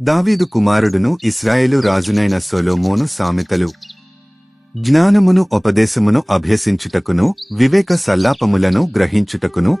దావీదు కుమారుడును ఇస్రాయేలు రాజునైన సొలోమోను సామెతలు. జ్ఞానమును ఉపదేశమును అభ్యసించుటకును వివేక సల్లాపములను గ్రహించుటకును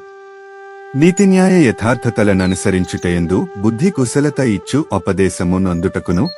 నీతిన్యాయ యథార్థతలననుసరించుటయందు బుద్ధి కుశలత ఇచ్చు ఉపదేశము నందుటకును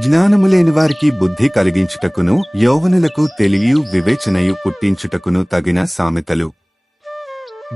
జ్ఞానము లేని వారికి బుద్ధి కలిగించుటకును యౌవనులకు తెలియు వివేచనయు పుట్టించుటకును తగిన సామెతలు.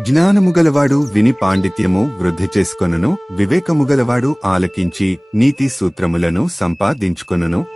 జ్ఞానము గలవాడు విని పాండిత్యము వృద్ధి చేసుకొనును వివేకము గలవాడు ఆలకించి నీతి సూత్రములను సంపాదించుకొనును.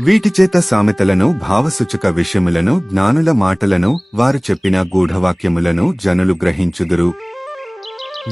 వీటిచేత సామెతలను భావసూచక విషయములను జ్ఞానుల మాటలను వారు చెప్పిన గూఢవాక్యములను జనులు గ్రహించుదురు.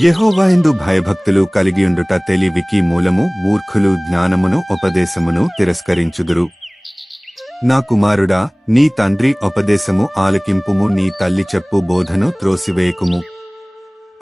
యెహోవాయందు భయభక్తులు కలిగియుండుట తెలివికి మూలము మూర్ఖులు జ్ఞానమును ఉపదేశమును తిరస్కరించుదురు. నా కుమారుడా నీ తండ్రి ఉపదేశము ఆలకింపుము నీ తల్లి చెప్పు బోధను త్రోసివేయకుము.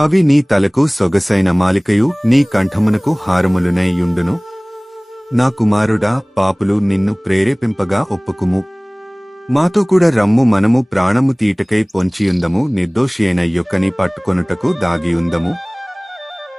అవి నీ తలకు సొగసైన మాలికయు నీ కంఠమునకు హారములునైయుండును. నా కుమారుడా పాపులు నిన్ను ప్రేరేపింపగా ఒప్పుకుము. మాతో కూడా రమ్ము మనము ప్రాణము తీటకై పొంచియుందము నిర్దోషి అయిన యొక్కని పట్టుకొనుటకు దాగియుందము.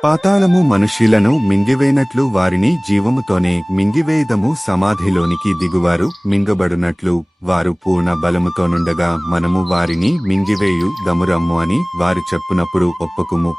పాతాళము మనుషులను మింగివేనట్లు వారిని జీవముతోనే మింగివేయదము సమాధిలోనికి దిగువారు మింగబడునట్లు వారు పూర్ణ బలముతోనుండగా మనము వారిని మింగివేయు దమురమ్ము అని వారు చెప్పునప్పుడు ఒప్పుకుము.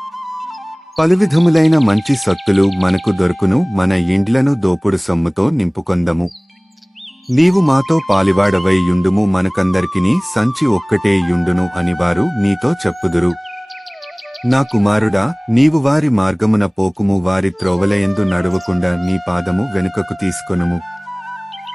పలువిధములైన మంచి సత్తులు మనకు దొరుకును మన ఇండ్లను దోపుడు సొమ్ముతో నింపుకొందము. నీవు మాతో పాలివాడవై యుండుము మనకందరికిని సంచి ఒక్కటే యుండును అని వారు నీతో చెప్పుదురు. నా కుమారుడా నీవు వారి మార్గమున పోకుము వారి త్రోవలయందు నడవకుండా నీ పాదము వెనుకకు తీసుకొనుము.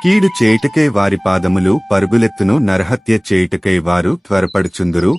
కీడు చేయుటకై వారి పాదములు పరుగులెత్తును నరహత్య చేయుటకై వారు త్వరపడుచుందురు.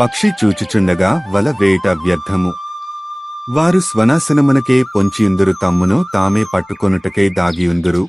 పక్షి చూచుచుండగా వల వేట వ్యర్థము. వారు స్వనాశనమునకే పొంచియుందురు తమ్మును తామే పట్టుకొనుటకై దాగియుందురు.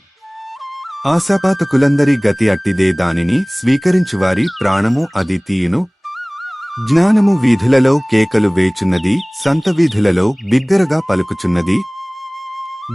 ఆశాపాతకులందరి గతి అట్టిదే దానిని స్వీకరించువారి ప్రాణము అది తీయును. జ్ఞానము వీధులలో కేకలు వేచున్నది సంత వీధులలో బిగ్గరగా పలుకుచున్నది.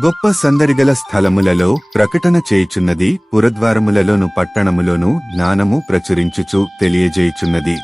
గొప్ప సందడిగల స్థలములలో ప్రకటన చేయుచున్నది పురద్వారములలోను పట్టణములోను జ్ఞానము ప్రచురించుచు తెలియజేయుచున్నది.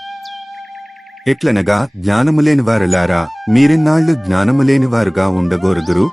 ఎట్లనగా జ్ఞానములేని వారులారా మీరెన్నాళ్ళు జ్ఞానములేని వారుగా ఉండగోరుదురు?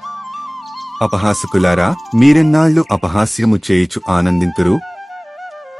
అపహాసకులారా మీరెన్నాళ్ళు అపహాస్యము చేయుచు ఆనందింతురు?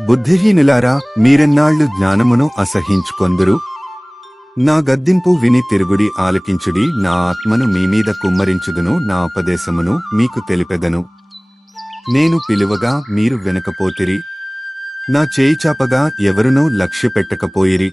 బుద్ధిహీనులారా మీరెన్నాళ్ళు జ్ఞానమును అసహించుకొందురు? నా గద్దింపు విని తిరుగుడి ఆలకించుడి నా ఆత్మను మీ మీద కుమ్మరించుదును నా ఉపదేశమును మీకు తెలిపెదను. నేను పిలువగా మీరు వెనకపోతిరి. నా చేయిచాపగా ఎవరునూ లక్ష్యపెట్టకపోయిరి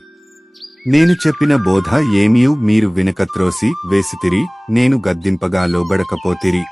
నేను చెప్పిన బోధ ఏమియు మీరు వినక త్రోసి వేసితిరి నేను గద్దింపగా లోబడకపోతిరి.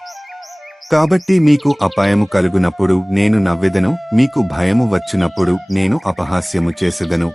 కాబట్టి మీకు అపాయము కలుగునప్పుడు నేను నవ్వెదను మీకు భయము వచ్చినప్పుడు నేను అపహాస్యము చేసెదను.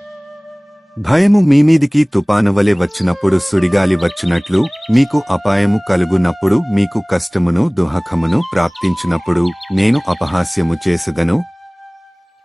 భయము మీ మీదికి తుపాను వలె వచ్చినప్పుడు సుడిగాలి వచ్చినట్లు మీకు అపాయము కలుగునప్పుడు మీకు కష్టమును దుహకమును ప్రాప్తించినప్పుడు నేను అపహాస్యము చేసెదను.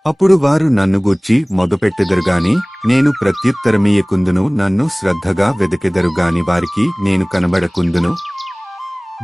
అప్పుడు వారు నన్ను గూర్చి మొదపెట్టెదరుగాని నేను ప్రత్యుత్తరమీయకుందును నన్ను శ్రద్ధగా వెదకెదరుగాని వారికి నేను కనబడకుందును.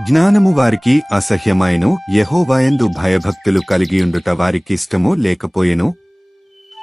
జ్ఞానము వారికి అసహ్యమాయను యహోవాయందు భయభక్తులు కలిగియుండుట వారికిష్టము లేకపోయెను.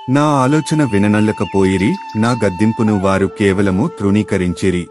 నా ఆలోచన విననల్లకపోయిరి నా గద్దింపును వారు కేవలము తృణీకరించిరి.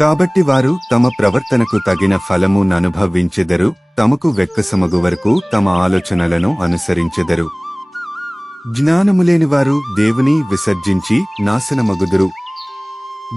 కాబట్టి వారు తమ ప్రవర్తనకు తగిన ఫలము ననుభవించెదరు తమకు వెక్కసమగు వరకు తమ ఆలోచనలను అనుసరించెదరు. జ్ఞానములేని వారు దేవుని విసర్జించి నాశనమగుదురు.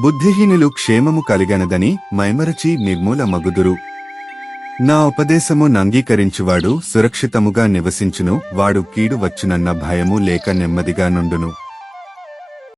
బుద్ధిహీనులు క్షేమము కలిగనదని మైమరచి నిర్మూలమగుదురు. నా ఉపదేశము నంగీకరించువాడు సురక్షితముగా నివసించును వాడు కీడు వచ్చునన్న భయము లేక నెమ్మదిగా నుండును.